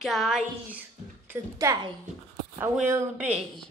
guys, today I will be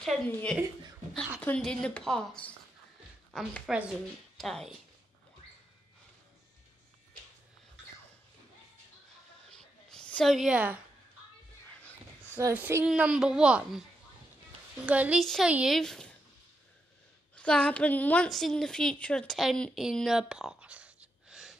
telling you what happened in the past and present day. So yeah, so thing number one, I'm going to at least tell you it's going to happen once in the future, 10 in the past.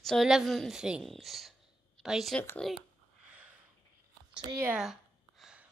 So 11 things, basically. So yeah,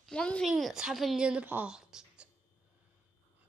one thing that's happened in the past.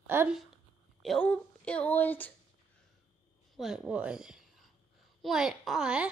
Um, it all, it was. Wait, what is it? Wait, I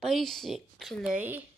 basically.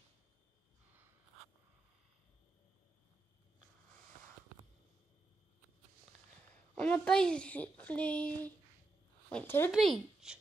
And I basically went to the beach.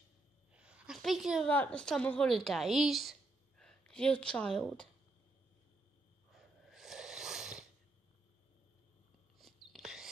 I'm speaking about the summer holidays with your child.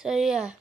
So yeah,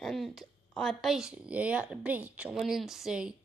and I basically at the beach I went in the sea,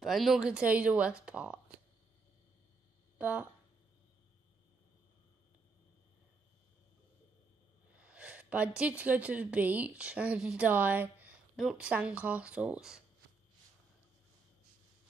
but I'm not gonna tell you the worst part. But but I did go to the beach and I built sandcastles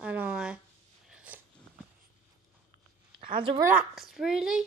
and I had to relax really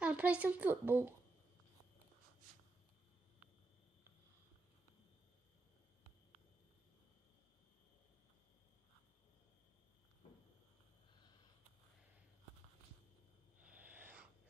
and play some football.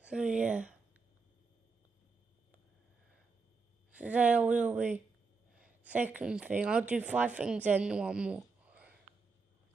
So yeah. Today I will be second thing. I'll do five things and one more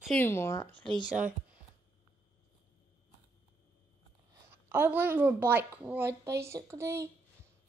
two more actually, so I went for a bike ride basically,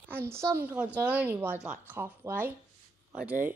and sometimes I only ride like halfway. I do.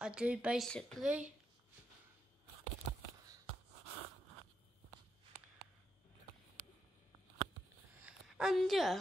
I do basically. And yeah.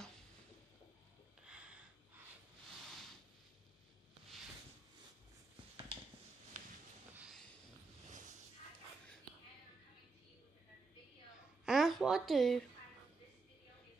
And that's what I do.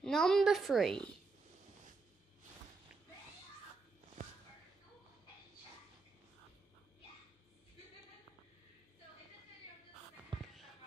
Number three.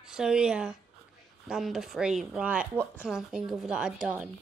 So yeah, number three, right, what can I think of that I've done?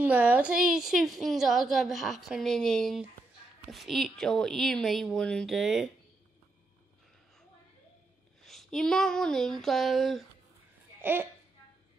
No, I'll tell you two things that are going to be happening in the future, what you may want to do. You might want to go it,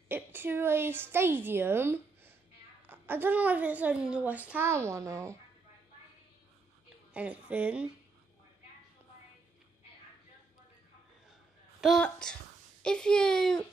it to a stadium. I don't know if it's only the West Ham one or anything. But if you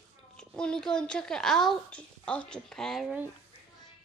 want to go and check it out, ask your parents.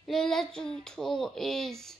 The legend tour is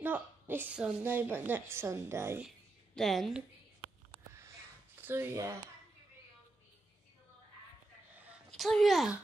not this Sunday, but next Sunday. Then, so yeah. So yeah.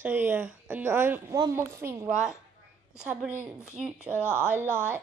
So yeah, and I, one more thing, right? That's happening in the future that I like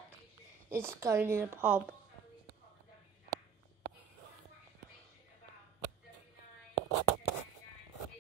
is going in a pub.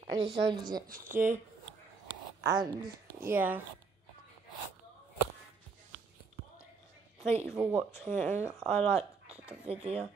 And it's only next year. And yeah. Thank you for watching I liked the video.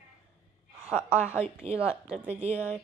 I hope you liked the video.